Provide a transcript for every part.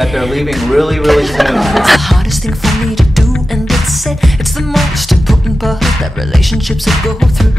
that they're leaving really, really soon. It's the hardest thing for me to do, and it's said it's the most important part that relationships go through.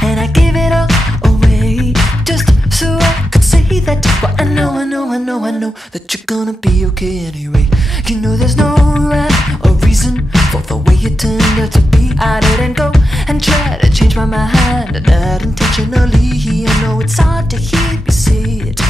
And I give it all away just so I could say that. But I know, I know, I know, I know that you're gonna be okay anyway. You know, there's no rhyme or reason for the way it turned out to be. I didn't go and try to change my mind, not intentionally. I know it's hard to hear me say it,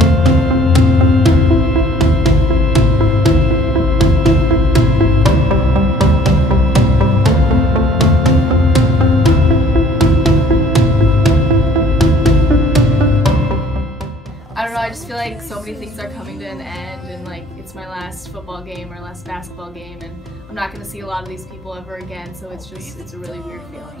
my last football game or last basketball game and I'm not gonna see a lot of these people ever again, so it's just it's a really weird feeling.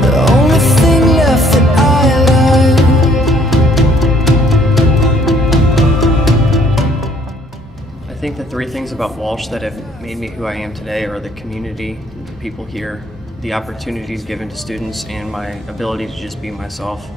The only thing left that I like I think the three things about Walsh that have made me who I am today are the community, the people here, the opportunities given to students, and my ability to just be myself.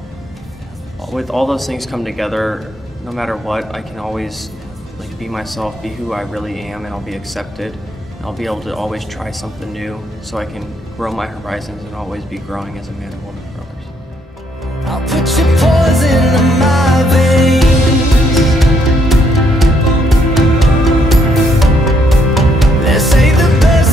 With all those things come together, no matter what, I can always like be myself, be who I really am, and I'll be accepted. I'll be able to always try something new, so I can grow my horizons and always be growing as a man and woman for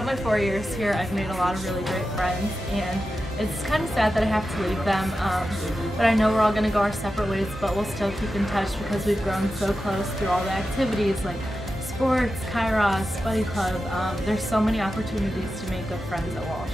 throughout my four years here, I've made a lot of really great friends, and it's kind of sad that I have to leave them. Um, but I know we're all going to go our separate ways, but we'll still keep in touch because we've grown so close through all the activities like sports, Kairos, Buddy Club. Um, there's so many opportunities to make good friends at Walsh.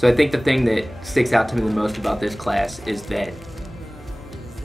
So I think the thing that sticks out to me the most about this class is that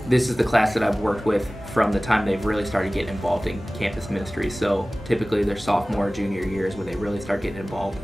this is the class that I've worked with from the time they've really started getting involved in campus ministry. So typically their sophomore, junior years when they really start getting involved.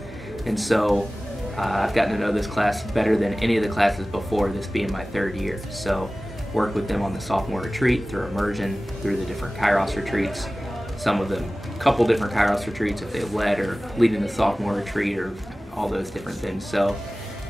And so uh, I've gotten to know this class better than any of the classes before, this being my third year. So worked with them on the sophomore retreat, through immersion, through the different Kairos retreats, some of them, a couple different Kairos retreats if they led or leading the sophomore retreat or all those different things. So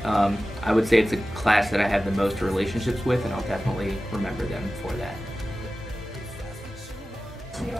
um, I would say it's a class that I have the most relationships with, and I'll definitely remember them for that.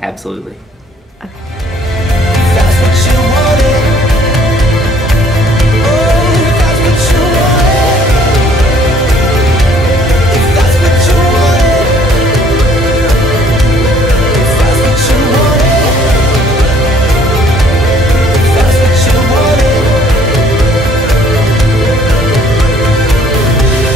Absolutely. That's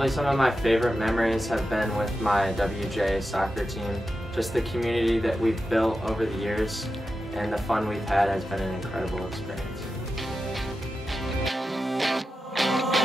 Probably some of my favorite memories have been with my WJ soccer team. Just the community that we've built over the years and the fun we've had has been an incredible experience.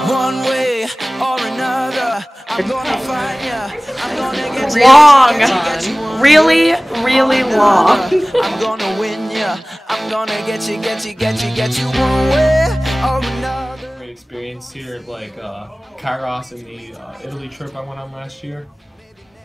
One way or another, I'm gonna find ya. I'm gonna get. Long. Get Really, really long. I'm gonna win ya. I'm gonna get you, get you, get you, get you one way or another. Experience here, like uh, Kairos and the uh, Italy trip I went on last year.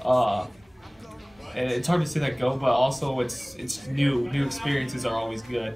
Uh, and it's hard to see that go, but also it's it's new. New experiences are always good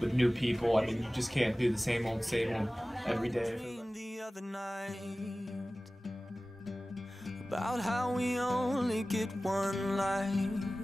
with new people. I mean, you just can't do the same old, same old every day. About how we only get one life.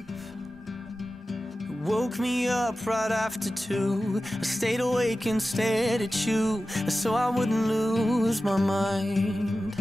It woke me up right after two. I stayed awake and stared at you so I wouldn't lose my mind.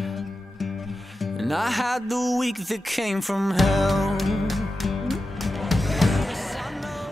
And I had the week that came from hell.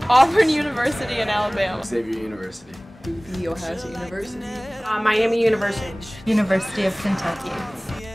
Auburn University in Alabama. Xavier University. The Ohio State University. Uh, Miami University. University of Kentucky.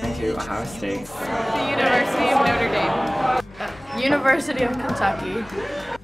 Thank you, Ohio State. The University of Notre Dame. University of Kentucky.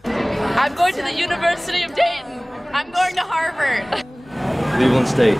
I'm going to the University of Dayton. I'm going to Harvard. Cleveland State.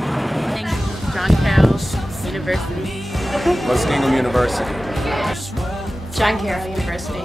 John Carroll University. Muskingum University. John Carroll University.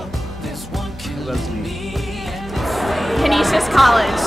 Canisius College.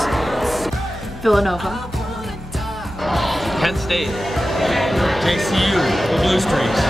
Villanova. Penn State. JCU, the Blue Streaks.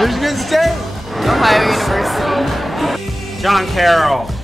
Michigan State. Ohio University. John Carroll.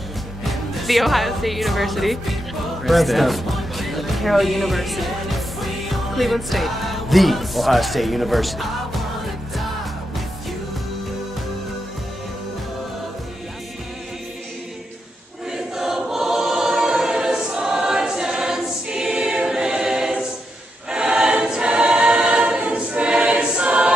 The Ohio State University. Princeton. Carroll University. Cleveland State. The Ohio State University.